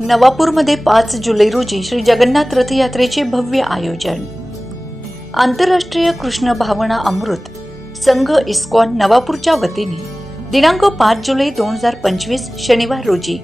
नवापूरमध्ये पाच जुलै रोजी श्री जगन्नाथ रथयात्रेचे भव्य आयोजन. आंतरराष्ट्रीय कृष्ण भावना अमृत संघ इस्कॉन नवापूरच्या वतीने दिनांक पाच जुलै दोन हजार पंचवीस शनिवार रोजी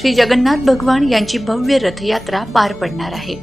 श्री जगन्नाथ भगवान यांची भव्य रथयात्रा पार पडणार आहे.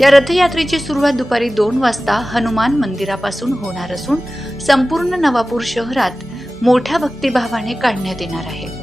या रथयात्रेची सुरुवात दुपारी दोन वाजता हनुमान मंदिरापासून होणार असून संपूर्ण नवापूर शहरात मोठ्या भक्तिभावाने काढण्यात येणार आहे.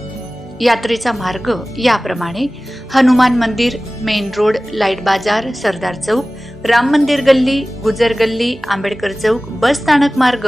यात्रेचा मार्ग याप्रमाणे. हनुमान मंदिर मेन रोड लाइट बाजार सरदार चौक राम मंदिर गल्ली गुजर गल्ली आंबेडकर चौक बस स्थानक मार्ग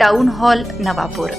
टाउन हॉल नवापूर.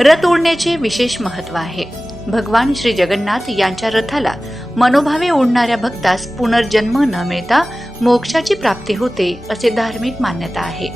रथ ओढण्याचे विशेष महत्त्व आहे. भगवान श्री जगन्नाथ यांच्या रथाला मनोभावे ओढणाऱ्या भक्तास पुनर्जन्म न मिळता मोक्षाची प्राप्ती होते असे धार्मिक मान्यता आहे.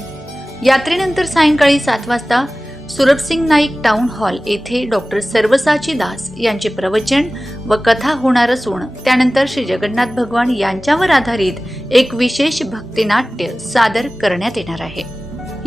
यात्रेनंतर सायंकाळी सात वाजता सुरभसिंग नाईक टाउन हॉल येथे डॉक्टर सर्वसाची दास यांचे प्रवचन व कथा होणार असून त्यानंतर श्री जगन्नाथ भगवान यांच्यावर आधारित एक विशेष भक्तिनाट्य सादर करण्यात येणार आहे.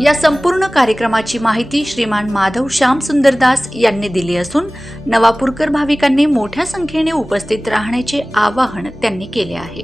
या संपूर्ण कार्यक्रमाची माहिती श्रीमान माधव श्याम सुंदरदास यांनी दिली असून नवापूरकर भाविकांनी मोठ्या संख्येने उपस्थित राहण्याचे आवाहन त्यांनी केले आहे.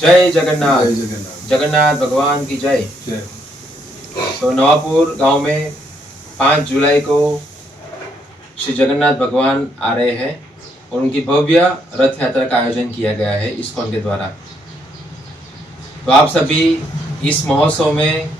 जय जगन्नाथ. जय जगन्नाथ. जगन्नाथ भगवान की जय. जय. तो नवापुर गांव में पाँच जुलाई को श्री जगन्नाथ भगवान आ रहे हैं और उनकी भव्य रथ यात्रा का आयोजन किया गया है इस्कॉन के द्वारा। तो आप सभी इस महोत्सव में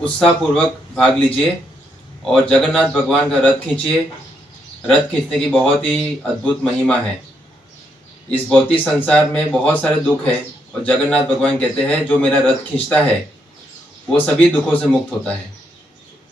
उत्साहपूर्वक भाग लीजिए और जगन्नाथ भगवान का रथ खींचिए। रथ खींचने की बहुत ही अद्भुत महिमा है। इस भौतिक संसार में बहुत सारे दुख है और जगन्नाथ भगवान कहते हैं, जो मेरा रथ खींचता है, वो सभी दुखों से मुक्त होता है।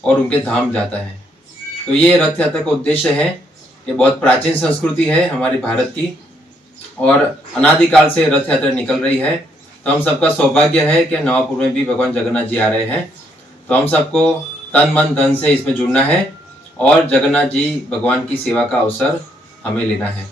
और उनके धाम जाता है। तो ये रथ यात्रा का उद्देश्य है ये बहुत प्राचीन संस्कृति है हमारे भारत की और अनादिकाल से रथ यात्रा निकल रही है। तो हम सबका सौभाग्य है कि नवापुर में भी भगवान जगन्नाथ जी आ रहे हैं। तो हम सबको तन मन धन से इसमें जुड़ना है और जगन्नाथ जी भगवान की सेवा का अवसर हमें लेना है।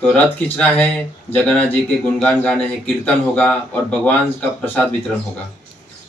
तो रथ खींचना है, जगन्नाथ जी के गुणगान गाने हैं, कीर्तन होगा और भगवान का प्रसाद वितरण होगा।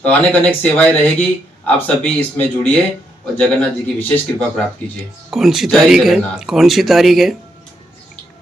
तो अनेक अनेक सेवाएँ रहेगी आप सभी इसमें जुड़िए और जगन्नाथ जी की विशेष कृपा प्राप्त कीजिए। कौन सी तारीख है? कौन सी तारीख है?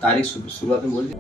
तारीख शुरुआत में बोलिए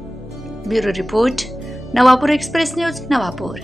bureau report Navapur express news Navapur.